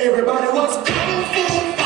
Everybody was kung fu.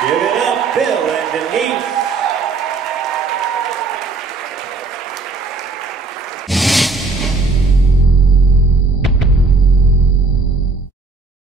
Give it up, Bill and Denise.